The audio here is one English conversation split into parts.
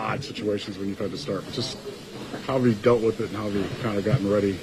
odd situations when you've had to start. But just how have you dealt with it and how have you kind of gotten ready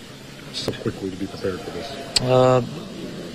so quickly to be prepared for this? Uh,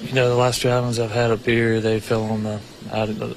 you know, the last two outings I've had up here, they fell on the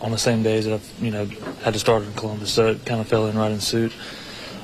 on the same days that I've you know had to start in Columbus, so it kind of fell in right in suit.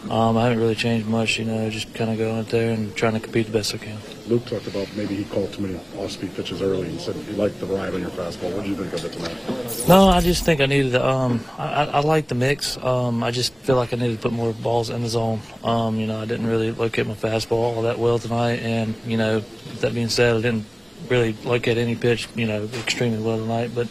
Um, I haven't really changed much, you know, just kind of going out there and trying to compete the best I can. Luke talked about maybe he called too many off-speed pitches early and said he liked the ride on your fastball. What did you think of it tonight? No, I just think I needed to. Um, I, I, I like the mix. Um, I just feel like I needed to put more balls in the zone. Um, you know, I didn't really locate my fastball all that well tonight, and you know, that being said, I didn't really locate any pitch, you know, extremely well tonight. But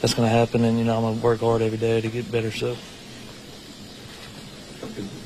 that's going to happen, and you know, I'm going to work hard every day to get better. So.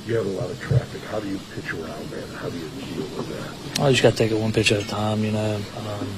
You have a lot of traffic. How do you pitch around that? How do you deal with that? I just got to take it one pitch at a time. You know, um,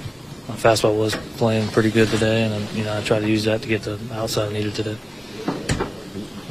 my fastball was playing pretty good today, and you know I tried to use that to get the outside I needed today.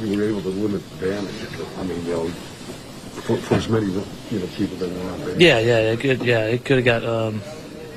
You were able to limit the damage. I mean, you know, for, for as many you know people that were on base. Yeah, yeah, it could, yeah, it could have got um,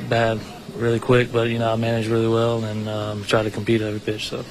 bad really quick, but you know I managed really well and um, tried to compete every pitch. So.